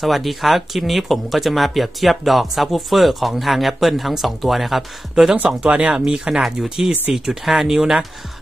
สวัสดีครับ คลิปนี้ผมก็จะมาเปรียบเทียบดอกซับวูเฟอร์ของทาง Apple ทั้ง 2 ตัวนะครับ โดยทั้ง 2 ตัวเนี่ยมีขนาดอยู่ที่ 4.5 นิ้วนะ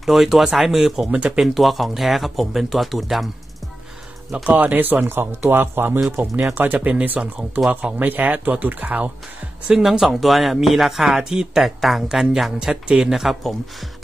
โดยตัวซ้ายมือผมมันจะเป็นตัวของแท้ครับผมเป็นตัวตูดดำ แล้วก็ในส่วนของตัวขวามือผมเนี่ยก็จะเป็นในส่วนของตัวของไม่แท้ตัวตูดขาว ซึ่งทั้งสองตัวเนี่ยมีราคาที่แตกต่างกันอย่างชัดเจนนะครับผม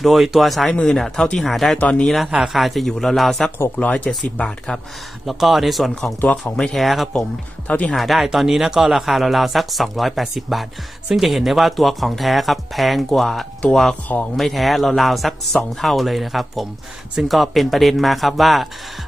โดยตัวซ้ายมือเนี่ยเท่าที่หาได้ตอนนี้นะราคาจะอยู่ราวๆสัก 670 บาทครับ แล้วก็ในส่วนของตัวของไม่แท้ครับผม เท่าที่หาได้ตอนนี้นะก็ราคาราวๆสัก 280 บาท ซึ่งจะเห็นได้ว่าตัวของแท้ครับแพงกว่าตัวของไม่แท้ราวๆสัก 2 เท่าเลยนะครับผม ซึ่งก็เป็นประเด็นมาครับว่า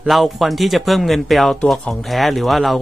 เราควรที่จะเพิ่มเงินไปเอาตัวของแท้หรือว่าเรา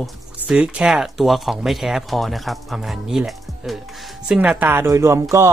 ซื้อแค่ตัวของไม่แท้พอนะครับ ประมาณนี้แหละเออซึ่งหน้าตาโดยรวมก็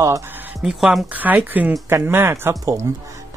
มีความคล้ายคลึงกันมากครับ ผม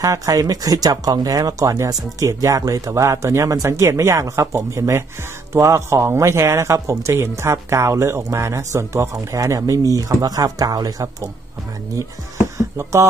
ถ้าใครไม่เคยจับของแท้มาก่อนเนี่ยสังเกตยากเลย แต่ว่าตัวนี้มันสังเกตไม่ยากหรอกครับ ผมเห็นไหมตัวของไม่แท้นะครับ ผมจะเห็นคราบกาวเลอะออกมานะ ส่วนตัวของแท้เนี่ยไม่มีคำว่าคราบกาวเลยครับ ผมประมาณนี้ แล้วก็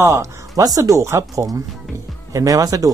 วัสดุครับ ผมเห็นไหมวัสดุ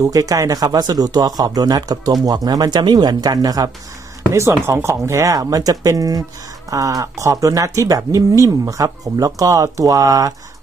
ดูใกล้ๆนะครับ วัสดุตัวขอบโดนัทกับตัวหมวกนะมันจะไม่เหมือนกันนะครับ ในส่วนของของแท้มันจะเป็นอขอบโดนัทที่แบบนิ่มๆครับ ผมแล้วก็ตัว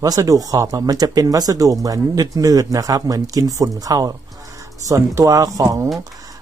วัสดุขอบมันจะเป็นวัสดุเหมือนหนืดๆนะครับ เหมือนกินฝุ่นเข้า ส่วนตัวของ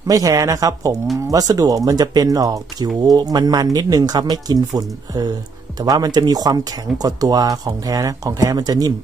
ไม่แท้นะครับ ผมวัสดุมันจะเป็นออกผิวมันๆนิดนึงครับ ไม่กินฝุ่นเออแต่ว่ามันจะมีความแข็งกว่าตัวของแท้นะของแท้มันจะนิ่ม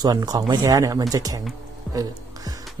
ส่วนของไม่แท้เนี่ย มันจะแข็ง เออ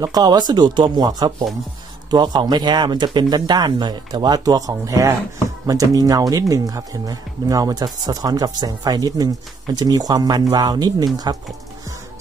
แล้วก็วัสดุตัวหมวกครับผม ตัวของไม่แท้มันจะเป็นด้านๆหน่อย แต่ว่าตัวของแท้มันจะมีเงานิดนึงครับเห็นไหมเงามันจะสะท้อนกับแสงไฟนิดนึง มันจะมีความมันวาวนิดนึงครับผม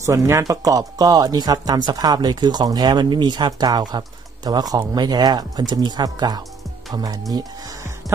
ส่วนงานประกอบก็นี่ครับตามสภาพเลยคือของแท้มันไม่มีคราบกาวครับ แต่ว่าของไม่แท้มันจะมีคราบกาวประมาณนี้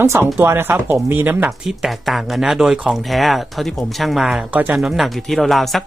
ทั้ง 2 ตัวนะครับผมมีน้ำหนักที่แตกต่างกันนะ โดยของแท้เท่าที่ผมช่างมา ก็จะน้ำหนักอยู่ที่ราวๆสัก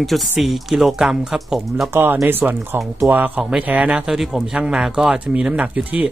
1.4 กิโลกรัมครับผมแล้วก็ในส่วนของตัวของไม่แท้นะ เท่าที่ผมช่างมาก็จะมีน้ำหนักอยู่ที่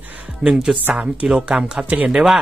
1.3 กิโลกรัมครับจะเห็นได้ว่า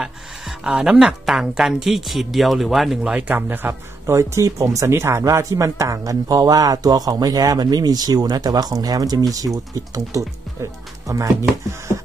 น้ำหนักต่างกันที่ขีดเดียวหรือว่า 100 กรัมนะครับโดยที่ผมสันนิษฐานว่าที่มันต่างกัน เพราะว่าตัวของไม่แท้มันไม่มีชิวนะแต่ว่าของแท้มันจะมีชิวติดตรงตุด ประมาณนี้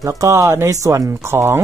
แล้วก็ในส่วนของ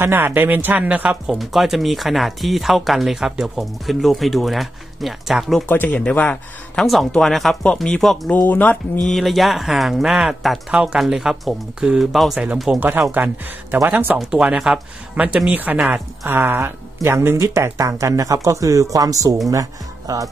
ขนาดดิเมนชันนะครับ ผมก็จะมีขนาดที่เท่ากันเลยครับ เดี๋ยวผมขึ้นรูปให้ดูนะ เนี่ยจากรูปก็จะเห็นได้ว่าทั้ง 2 ตัวนะครับ พวกมีพวกรูน็อตมีระยะห่างหน้าตัดเท่ากันเลยครับ ผมคือเบ้าใส่ลำโพงก็เท่ากัน แต่ว่าทั้ง 2 ตัวนะครับ มันจะมีขนาดอ่าอย่างหนึ่งที่แตกต่างกันนะครับ ก็คือความสูงนะ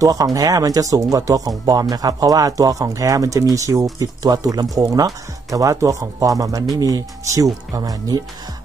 ตัวของแท้มันจะสูงกว่าตัวของปลอมนะครับ เพราะว่าตัวของแท้มันจะมีชิวปิดตัวตูดลำโพงเนาะแต่ว่าตัวของปลอมมันไม่มีชิวประมาณนี้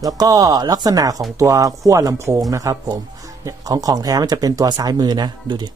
แล้วก็ลักษณะของตัวขั้วลำโพงนะครับผมเนี่ยของของแท้มันจะเป็นตัวซ้ายมือนะดูดิ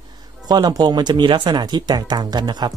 ขั้วลำโพงมันจะมีลักษณะที่แตกต่างกันนะครับ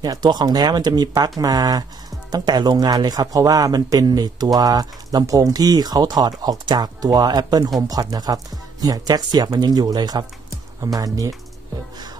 เนี่ยตัวของแท้มันจะมีปลั๊กมาตั้งแต่โรงงานเลยครับ เพราะว่ามันเป็นในตัวลำโพงที่เขาถอดออกจากตัว Apple HomePod นะครับเนี่ยแจ็คเสียบมันยังอยู่เลยครับ ประมาณนี้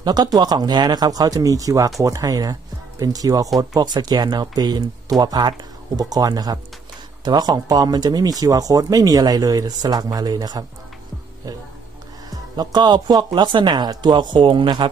แล้วก็ตัวของแท้นะครับเขาจะมี QR code ให้นะ เป็น QR code พวกสแกนเอาเป็นตัวพาร์ทอุปกรณ์นะครับ แต่ว่าของปลอมมันจะไม่มี QR code ไม่มีอะไรเลยสลักมาเลยนะครับแล้วก็พวกลักษณะตัวโครงนะครับ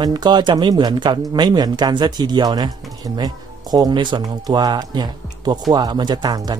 มันก็จะไม่เหมือนกับไม่เหมือนกันสัทีเดียวนะ เห็นไหมโครงในส่วนของตัวเนี่ยตัวขั้วมันจะต่างกัน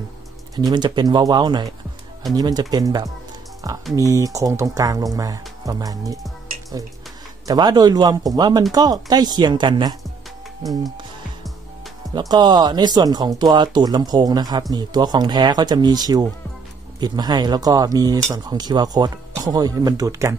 อันนี้มันจะเป็นเว้าๆหน่อย อันนี้มันจะเป็นแบบมีโครงตรงกลางลงมาประมาณนี้ แต่ว่าโดยรวมผมว่ามันก็ใกล้เคียงกันนะแล้วก็ในส่วนของตัวตูดลำโพงนะครับ นี่ตัวของแท้เขาจะมีชิวปิดมาให้ แล้วก็มีส่วนของคิวอาร์โค้ดโอ้ยมันดูดกัน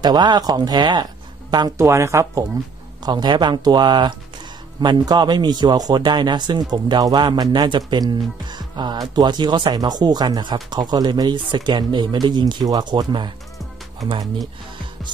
แต่ว่าของแท้บางตัวนะครับ ผมของแท้บางตัวมันก็ไม่มี QR code ได้นะ ซึ่งผมเดาว่ามันน่าจะเป็นตัวที่เขาใส่มาคู่กันนะครับ เขาก็เลยไม่ได้สแกนเองไม่ได้ยิง QR code มาประมาณนี้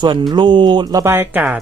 ส่วนรูระบายอากาศ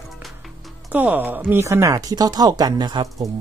ก็มีขนาดที่เท่า ๆกันนะครับ ผม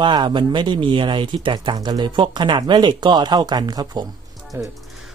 ว่ามันไม่ได้มีอะไรที่แตกต่างกันเลย พวกขนาดแม่เหล็กก็เท่ากันครับผม เออ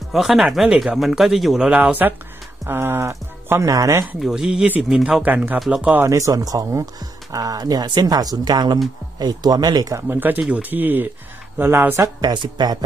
เพราะขนาดแม่เหล็กอะมันก็จะอยู่ราวๆสักความหนานะอยู่ที่ 20 มิลเท่ากันครับ แล้วก็ในส่วนของอเนี่ยเส้นผ่าศูนย์กลางลำไอตัวแม่เหล็กอะมันก็จะอยู่ที่ราวๆสัก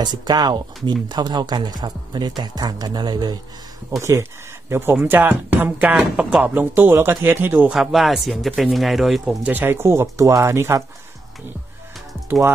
88-89 มิลเท่าๆกันเลยครับ ไม่ได้แตกต่างกันอะไรเลย โอเค เดี๋ยวผมจะทำการประกอบลงตู้แล้วก็เทสให้ดูครับว่าเสียงจะเป็นยังไงโดยผมจะใช้คู่กับตัวนี้ครับ ตัว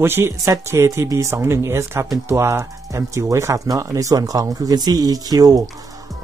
w u s h i ZK-TB 21S ครับ เป็นตัวแอมจิ๋วไว้ขับเนาะในส่วนของ Frequency EQ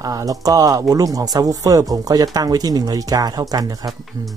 อ่าแล้วก็วอลลุ่มของ Subwoofer ผมก็จะตั้งไว้ที่1นาฬิกาเท่ากันนะครับอืม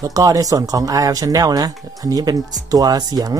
แล้วก็ในส่วนของ RL Channel นะ อันนี้เป็นตัวเสียง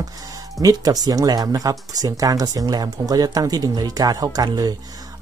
มิดกับเสียงแหลมนะครับ เสียงกลางกับเสียงแหลมผมก็จะตั้งที่1นาฬิกาเท่ากันเลย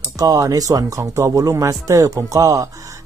แล้วก็ในส่วนของตัว Volume Master ผมก็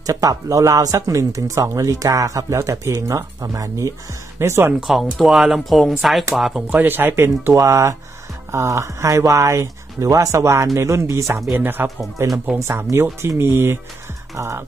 จะปรับราวๆสัก 1-2นาฬิกาครับ แล้วแต่เพลงเนาะประมาณนี้ ในส่วนของตัวลำโพงซ้ายขวาผมก็จะใช้เป็นตัวไฮไวหรือว่าสวานในรุ่น B3N นะครับผมเป็นลำโพง 3 นิ้วที่มี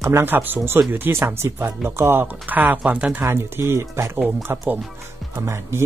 กำลังขับสูงสุดอยู่ที่ 30 วัตต์ แล้วก็ค่าความต้านทานอยู่ที่ 8 โอห์มครับผมประมาณนี้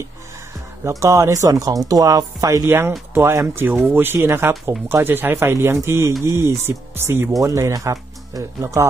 แล้วก็ในส่วนของตัวไฟเลี้ยงตัวแอมจิ๋ววูชินะครับ ผมก็จะใช้ไฟเลี้ยงที่ 24 โวลต์เลยนะครับเออแล้วก็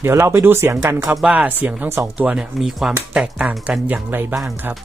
เดี๋ยวเราไปดูเสียงกันครับว่าเสียงทั้งสองตัวเนี่ยมีความแตกต่างกันอย่างไรบ้างครับ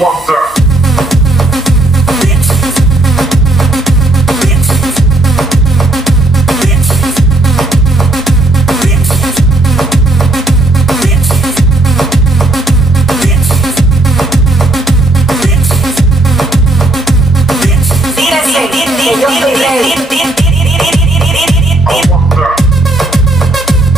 What's up?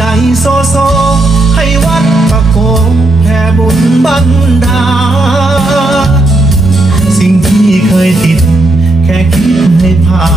ใจโซโซ ให้วัดประโคมแผ่บุญบันดา สิ่งที่เคยติด แค่คิดให้พา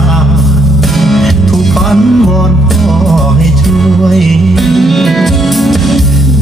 ทุกปันวอนพ่อให้ช่วย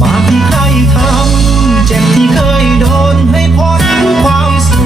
บาปที่ใครทำเจ็บที่เคยโดนให้พ้นความสู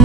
ญ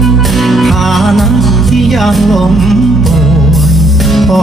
ฐานะที่ยังล้มป่วยพ่อ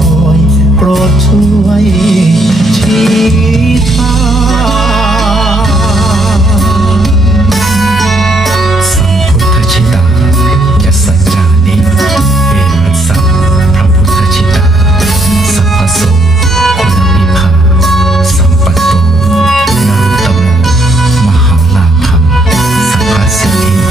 รวยโปรดช่วย Sweetheart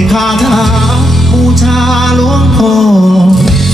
ยคาถาบูชาหลวงพ่อ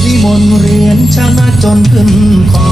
นิมนต์เรียนชนะจนขึ้นขอ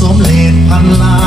สมเลดพันล้า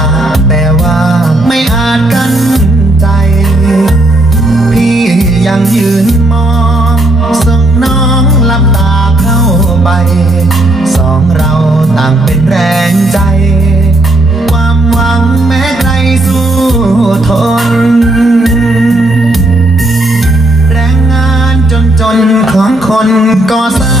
ก่อสร้า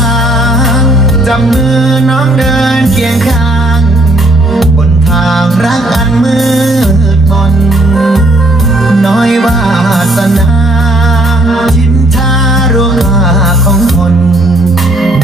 งจับมือน้องเดินเคียงข้างบนทางรักอันมืดมน น้อยวาสนาชินทารุ่งลาของคน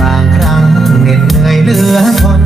บางครั้งเหน็ดเหนื่อยเหลือทน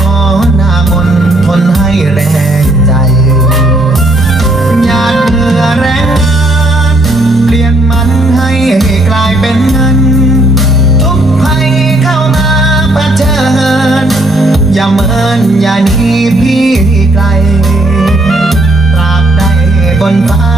ขอหน้ามนทนให้แรงใจหยาเหงื่อแรงเปลี่ยนมันให้กลายเป็นงา อย่าเมินอย่าหนีพี่ไกล ตราบใดบนฟ้า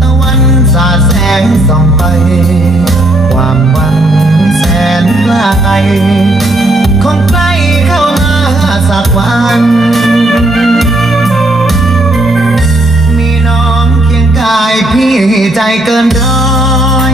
ตะวันสาดแสงส่องไป ความหวังแสนไกลคงใกล้เข้ามาสักวันมีน้องเคียงกายพี่ใจเกินร้อย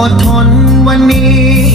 อดทนวันนี้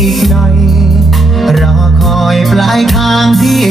อคอยปลายทางที่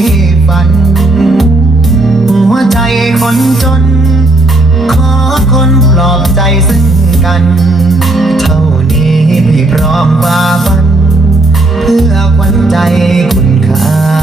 ฝัน หัวใจคนจน ขอคนปลอบใจซึ่งกัน เท่านี้พี่พร้อมฝ่าฟัน เพื่อวันใจคุณค่า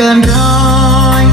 เกินร้อย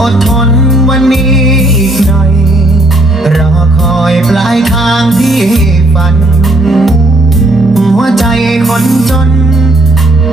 อดทนวันนี้อีกหน่อย รอคอยปลายทางที่ฝัน หัวใจคนจน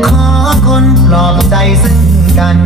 ขอคนปลอบใจซึ่งกัน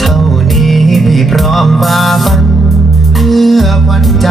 เท่านี้พี่พร้อมฝ่าฟัน เพื่อวันใจ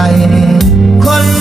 คน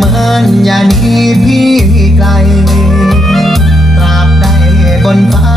เมินอย่าหนีพี่ไกล ตราบใดบนฟ้า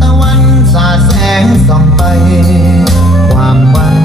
ตะวันสาดแสงส่องไป ความหวัง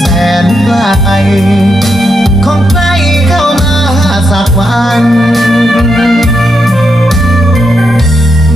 แสนไกลคงใกล้เข้ามาสักวัน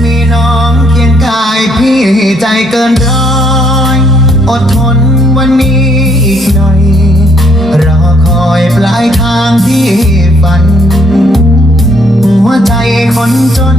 มีน้องเคียงกายพี่ใจเกินร้อย อดทนวันนี้อีกหน่อย ลายทางที่ฝัน หัวใจคนจน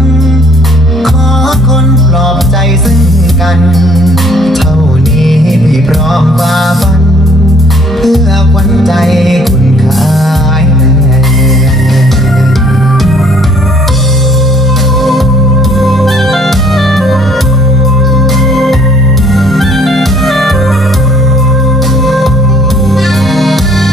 ขอคนปลอบใจซึ่งกัน เท่านี้พี่พร้อมฝ่าฟัน เพื่อควันใจ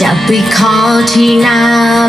จะไปขอที่หน้า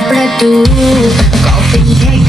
ประตู ก็เป็นแค่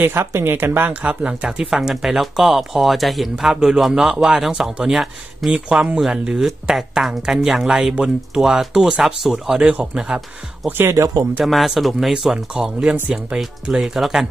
เคครับ เป็นไงกันบ้างครับ หลังจากที่ฟังกันไปแล้วก็พอจะเห็นภาพโดยรวมเนาะว่าทั้งสองตัวเนี้ยมีความเหมือนหรือแตกต่างกันอย่างไรบนตัวตู้ซับสูตรออเดอร์6นะครับ โอเค เดี๋ยวผมจะมาสรุปในส่วนของเรื่องเสียงไปเลยก็แล้วกัน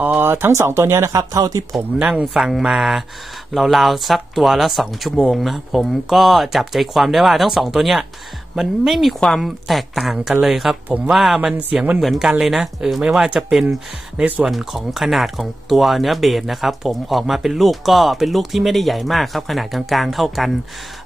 อ่อทั้งสองตัวเนี้ยนะครับ เท่าที่ผมนั่งฟังมาราวๆสักตัวละ 2 ชั่วโมงนะ ผมก็จับใจความได้ว่าทั้งสองตัวเนี้ย มันไม่มีความแตกต่างกันเลยครับ ผมว่ามันเสียงมันเหมือนกันเลยนะเออไม่ว่าจะเป็นในส่วนของขนาดของตัวเนื้อเบสนะครับ ผมออกมาเป็นลูกก็เป็นลูกที่ไม่ได้ใหญ่มากครับ ขนาดกลางๆเท่ากัน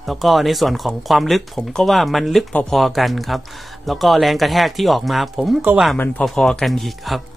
แล้วก็ในส่วนของความลึก ผมก็ว่ามันลึกพอๆกันครับ แล้วก็แรงกระแทกที่ออกมา ผมก็ว่ามันพอๆกันอีกครับ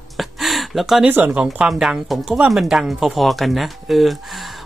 แล้วก็ในส่วนของความดัง ผมก็ว่ามันดังพอๆกันนะเออ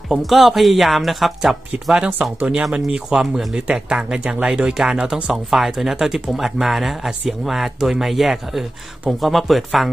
ผมก็พยายามนะครับ จับผิดว่าทั้งสองตัวเนี้ยมันมีความเหมือนหรือแตกต่างกันอย่างไร โดยการเอาทั้งสองไฟล์ตัวนี้เท่าที่ผมอัดมานะอัดเสียงมาโดยไม่แยกเออ ผมก็มาเปิดฟัง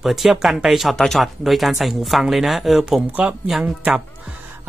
เปิดเทียบกันไปช็อตต่อช็อตโดยการใส่หูฟังเลยนะ เออ ผมก็ยังจับ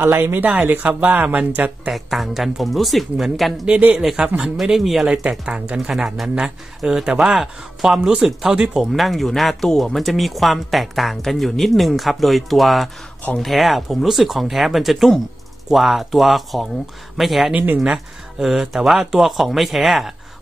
อะไรไม่ได้เลยครับว่ามันจะแตกต่างกันผมรู้สึกเหมือนกันเด๊ะๆเลยครับ มันไม่ได้มีอะไรแตกต่างกันขนาดนั้นนะเออแต่ว่าความรู้สึกเท่าที่ผมนั่งอยู่หน้าตู้มันจะมีความแตกต่างกันอยู่นิดนึงครับ โดยตัวของแท้ผมรู้สึกของแท้มันจะนุ่มกว่าตัวของไม่แท้นิดนึงนะเออแต่ว่าตัวของไม่แท้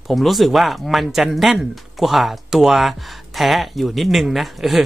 ผมรู้สึกว่ามันจะแน่นกว่าตัวแท้อยู่นิดนึงนะเออ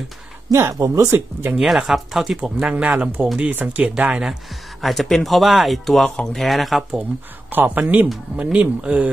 เนี่ยผมรู้สึกอย่างนี้แหละครับ เท่าที่ผมนั่งหน้าลำโพงที่สังเกตได้นะ อาจจะเป็นเพราะว่าไอตัวของแท้นะครับ ผมขอบมันนิ่มมันนิ่ม เออ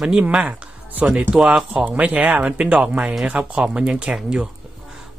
มันนิ่มมาก ส่วนในตัวของไม่แท้มันเป็นดอกใหม่นะครับ ขอบมันยังแข็งอยู่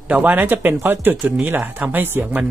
เดาว่าน่าจะเป็นเพราะจุดจุดนี้แหละทำให้เสียงมัน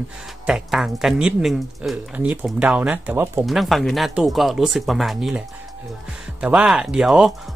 แตกต่างกันนิดนึงเอออันนี้ผมเดานะ แต่ว่าผมนั่งฟังอยู่หน้าตู้ก็รู้สึกประมาณนี้แหละเออแต่ว่าเดี๋ยว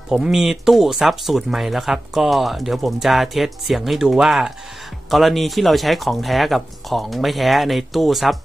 ผมมีตู้ sub สูตรใหม่แล้วครับ ก็เดี๋ยวผมจะ test เสียงให้ดูว่า กรณีที่เราใช้ของแท้กับของไม่แท้ในตู้ sub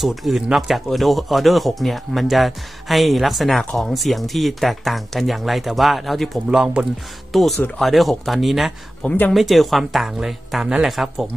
สูตรอื่นนอกจาก order order 6เนี่ย มันจะให้ลักษณะของเสียงที่แตกต่างกันอย่างไร แต่ว่าเท่าที่ผมลองบนตู้สูตรออเดอร์6ตอนนี้นะ ผมยังไม่เจอความต่างเลยตามนั้นแหละครับผม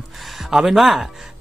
เอาเป็นว่า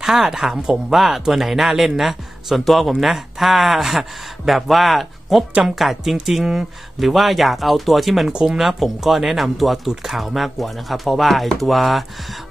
ถ้าถามผมว่าตัวไหนน่าเล่นนะ ส่วนตัวผมนะ ถ้าแบบว่างบจำกัดจริง ๆ หรือว่าอยากเอาตัวที่มันคุ้มนะ ผมก็แนะนำตัวตูดขาวมากกว่านะครับเพราะว่าไอตัว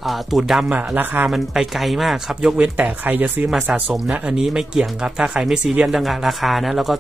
อ่าตูดดำอะราคามันไปไกลมากครับ ยกเว้นแต่ใครจะซื้อมาสะสมนะ อันนี้ไม่เกี่ยงครับ ถ้าใครไม่ซีเรียสเรื่องราคานะ แล้วก็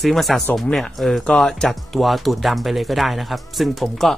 ซื้อมาสะสมเนี่ย เออ ก็จัดตัวตูดดำไปเลยก็ได้นะครับ ซึ่งผมก็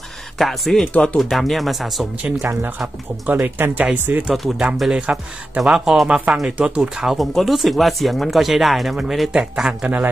กะซื้อไอ้ตัวตูดดำเนี่ยมาสะสมเช่นกันแล้วครับ ผมก็เลยกั้นใจซื้อตัวตูดดำไปเลยครับ แต่ว่าพอมาฟังไอ้ตัวตูดขาวผมก็รู้สึกว่าเสียงมันก็ใช้ได้นะ มันไม่ได้แตกต่างกันอะไร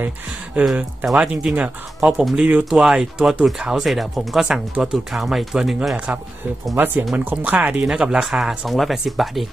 เออ แต่ว่าจริงๆอะพอผมรีวิวตัวไอ้ตัวตูดขาวเสร็จอะผมก็สั่งตัวตูดขาวมาอีกตัวหนึ่งก็แหละครับ เออ ผมว่าเสียงมันคุ้มค่าดีนะกับราคา280 บาทเอง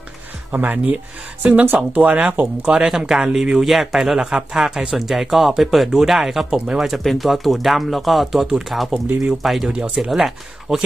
ประมาณนี้ ซึ่งทั้งสองตัวนะผมก็ได้ทำการรีวิวแยกไปแล้วล่ะครับ ถ้าใครสนใจก็ไปเปิดดูได้ครับผมไม่ว่าจะเป็นตัวตูดดำแล้วก็ตัวตูดขาวผมรีวิวไปเดี๋ยวๆเสร็จแล้วแหละ โอเค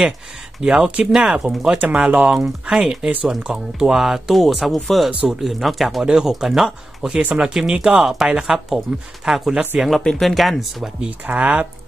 เดี๋ยวคลิปหน้าผมก็จะมาลองให้ในส่วนของตัวตู้ซับวูเฟอร์สูตรอื่นนอกจากออเดอร์6กันเนาะโอเคสำหรับคลิปนี้ก็ไปแล้วครับ ผมถ้าคุณรักเสียงเราเป็นเพื่อนกัน สวัสดีครับ